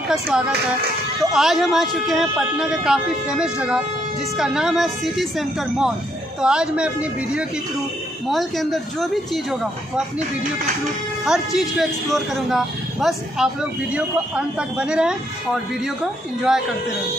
का स्वागत है। तो आज हम आ चुके हैं पटना के काफ़ी फ़ेमस जगह, जिसका नाम है सिटी सेंटर मॉल तो आज मैं अपनी वीडियो के थ्रू मॉल के अंदर जो भी चीज़ होगा, वो अपनी वीडियो के थ्रू हर चीज़ को एक्सप्लोर करूँगा। बस आप लोग वीडियो को अंत तक बने रहें और वीडियो को एंजॉय करते रहें।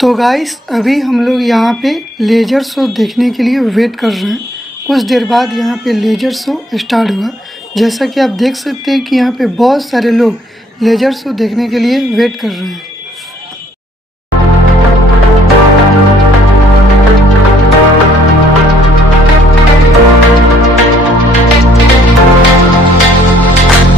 तो गाइस अभी हम लोग यहाँ पे लेजर शो देखने के लिए वेट कर रहे हैं। कुछ देर बाद यहाँ पे लेजर शो स्टार्ट हुआ। जैसा कि आप देख सकते हैं कि यहाँ पे बहुत सारे लोग लेजर शो देखने के लिए वेट कर रहे हैं।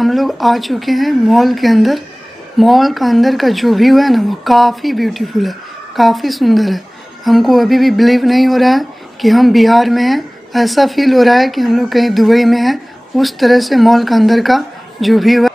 हम लोग आ चुके हैं मॉल के अंदर। मॉल का अंदर का जो व्यू है ना, वो काफ़ी ब्यूटीफुल है, काफ़ी सुंदर है। हमको अभी भी बिलीव नहीं हो रहा है कि हम बिहार में हैं। ऐसा फील हो रहा है कि हम लोग कहीं दुबई में हैं। उस तरह से मॉल का अंदर का जो व्यू है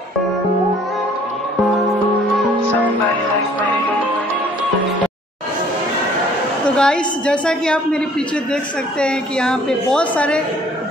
तो गाइस जैसा कि आप मेरे पीछे देख सकते हैं कि यहाँ पे बहुत सारे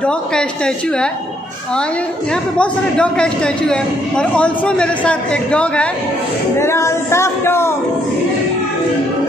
डॉग का स्टैचू है। और यहाँ पे बहुत सारे डॉग का स्टैचू है और ऑल्सो मेरे साथ एक डॉग है मेरा अल्ताफ डॉग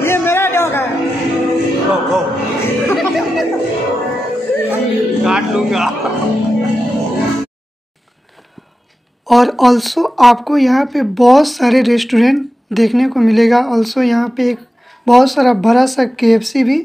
ये मेरा डॉग है। काट लूँगा। और ऑल्सो आपको यहाँ पे बहुत सारे रेस्टोरेंट देखने को मिलेगा। ऑल्सो यहाँ पे एक बहुत सारा बड़ा सा के भी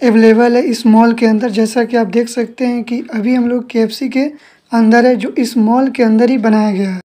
अवेलेबल है इस मॉल के अंदर। जैसा कि आप देख सकते हैं कि अभी हम लोग के के अंदर है, जो इस मॉल के अंदर ही बनाया गया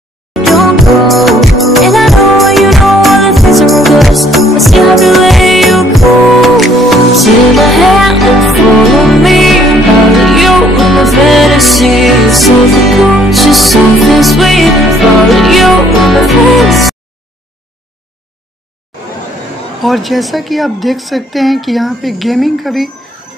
और जैसा कि आप देख सकते हैं कि यहाँ पे गेमिंग का भी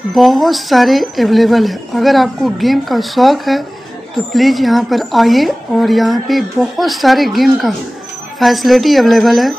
बहुत सारे अवेलेबल है। अगर आपको गेम का शौक़ है तो प्लीज़ यहाँ पर आइए और यहाँ पे बहुत सारे गेम का फैसिलिटी अवेलेबल है।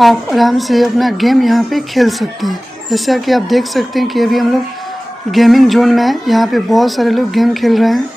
आप आराम से अपना गेम यहाँ पे खेल सकते हैं। जैसा कि आप देख सकते हैं कि अभी हम लोग गेमिंग जोन में हैं। यहाँ पे बहुत सारे लोग गेम खेल रहे हैं।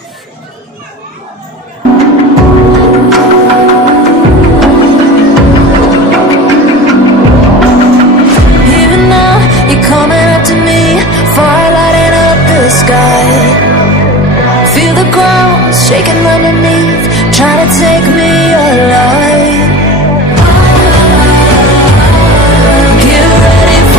shaking underneath, trying to take me alive.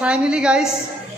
Finally guys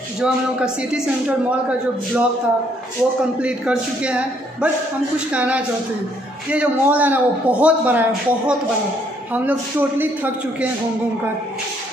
तो जो हम लोग का सिटी सेंटर मॉल का जो ब्लॉग था वो कंप्लीट कर चुके हैं। बस हम कुछ कहना चाहते हैं। ये जो मॉल है ना वो बहुत बड़ा है बहुत बड़ा है। हम लोग टोटली थक चुके हैं घूम घूम कर।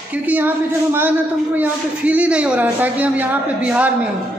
क्योंकि यहाँ पे जब हम आए ना तो हमको यहाँ पे फील ही नहीं हो रहा था कि हम यहाँ पे बिहार में हैं।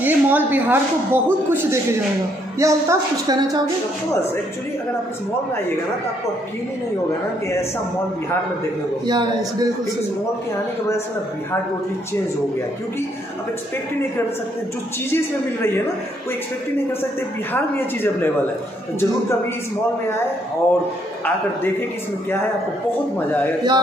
ये मॉल बिहार को बहुत कुछ देके जाएगा। ये अल्ताफ कुछ कहना चाहोगे? बस एक्चुअली अगर आप इस मॉल में आइएगा ना तो आपको फील ही नहीं होगा ना कि ऐसा मॉल बिहार में देखने को या गाइस बिल्कुल इस मॉल के आने की वजह से ना बिहार टोटली चेंज हो गया। क्योंकि आप एक्सपेक्ट ही नहीं कर सकते जो चीज़ें इसमें मिल रही है ना वो एक्सपेक्ट ही नहीं कर सकते बिहार में ये चीज़ अवेलेबल है। तो ज़रूर कभी इस मॉल में आए और आकर देखें कि इसमें क्या है आपको बहुत मज़ा आएगा। या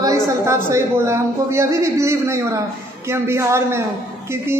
भाई मज़ा सही। बोल रहा है हमको भी अभी भी बिलीव नहीं हो रहा कि हम बिहार में हैं क्योंकि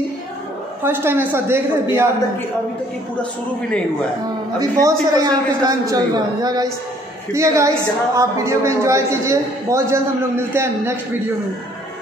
फ़र्स्ट टाइम ऐसा देख रहे हैं बिहार में। अभी तक ये पूरा शुरू भी नहीं हुआ है। हाँ, अभी बहुत सारे यहाँ पे 50% काम चल रहा है। या गाइस ठीक है गाइस आप वीडियो को एंजॉय कीजिए। बहुत जल्द हम लोग मिलते हैं नेक्स्ट वीडियो में।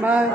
बाय